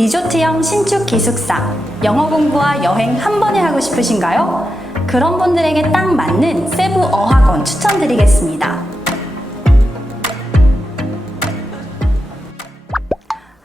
리조트형 신축 기숙사, 영어 공부와 여행 한 번에 하고 싶으신가요? 그런 분들에게 딱 맞는 세부 어학원 추천드리겠습니다.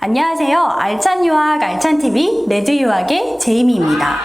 안녕하세요. 알찬 유학 알찬 TV 레드 유학의 제이미입니다.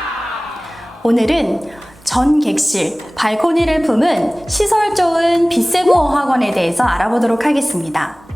오늘은 전 객실, 발코니를 품은 시설 좋은 비세부 어학원에 대해서 알아보도록 하겠습니다.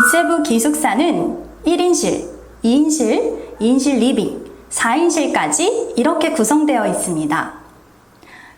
비세부 기숙사는 1인실, 2인실, 2인실 리빙, 4인실까지 이렇게 구성되어 있습니다.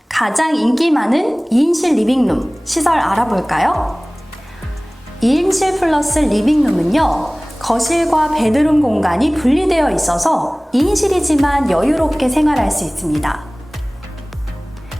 가장 인기 많은 2인실 리빙룸 시설 알아볼까요? 2인실 플러스 리빙룸은요, 거실과 베드룸 공간이 분리되어 있어서 2인실이지만 여유롭게 생활할 수 있습니다.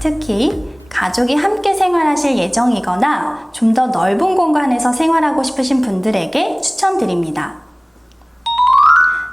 특히 가족이 함께 생활하실 예정이거나 좀 더 넓은 공간에서 생활하고 싶으신 분들에게 추천드립니다.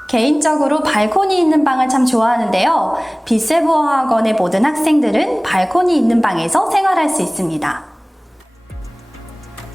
개인적으로 발코니 있는 방을 참 좋아하는데요. 비세부어 학원의 모든 학생들은 발코니 있는 방에서 생활할 수 있습니다.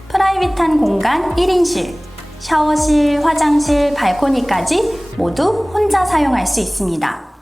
프라이빗한 공간 1인실, 샤워실, 화장실, 발코니까지 모두 혼자 사용할 수 있습니다.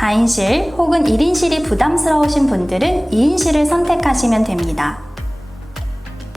다인실 혹은 1인실이 부담스러우신 분들은 2인실을 선택하시면 됩니다.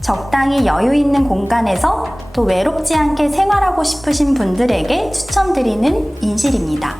적당히 여유 있는 공간에서 또 외롭지 않게 생활하고 싶으신 분들에게 추천드리는 인실입니다.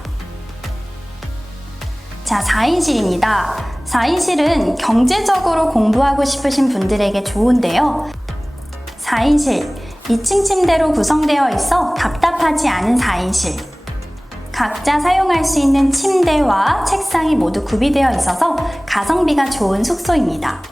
자, 4인실입니다. 4인실은 경제적으로 공부하고 싶으신 분들에게 좋은데요. 4인실, 2층 침대로 구성되어 있어 답답하지 않은 4인실. 각자 사용할 수 있는 침대와 책상이 모두 구비되어 있어서 가성비가 좋은 숙소입니다.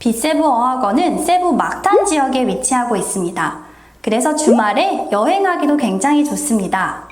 비세부 어학원은 세부 막탄 지역에 위치하고 있습니다. 그래서 주말에 여행하기도 굉장히 좋습니다.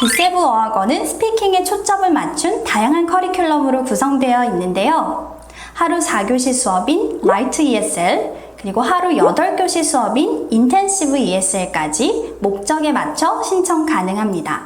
비세부 어학원은 스피킹에 초점을 맞춘 다양한 커리큘럼으로 구성되어 있는데요. 하루 4교시 수업인 라이트 ESL, 그리고 하루 8교시 수업인 인텐시브 ESL까지 목적에 맞춰 신청 가능합니다.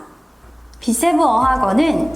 비세부 어학원은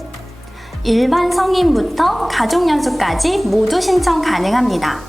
일반 성인부터 가족 연수까지 모두 신청 가능합니다.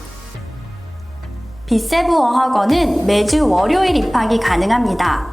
비세부 어학원은 매주 월요일 입학이 가능합니다.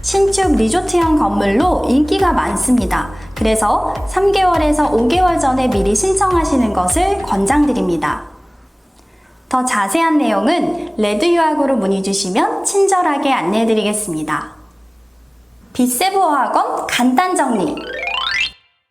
신축 리조트형 건물로 인기가 많습니다. 그래서 3개월에서 5개월 전에 미리 신청하시는 것을 권장드립니다. 더 자세한 내용은 레드 유학으로 문의 주시면 친절하게 안내해 드리겠습니다. 비세부 어학원 간단 정리.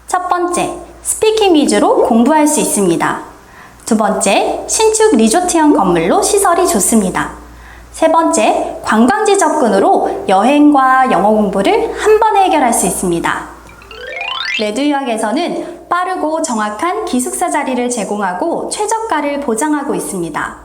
첫 번째, 스피킹 위주로 공부할 수 있습니다. 두 번째, 신축 리조트형 건물로 시설이 좋습니다. 세 번째, 관광지 접근으로 여행과 영어 공부를 한 번에 해결할 수 있습니다. 레드 유학에서는 빠르고 정확한 기숙사 자리를 제공하고 최저가를 보장하고 있습니다.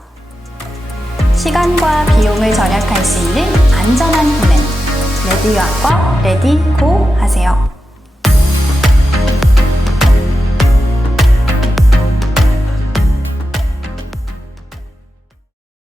시간과 비용을 절약할 수 있는 안전한 플랜. 레드 유학과 레디 고 하세요.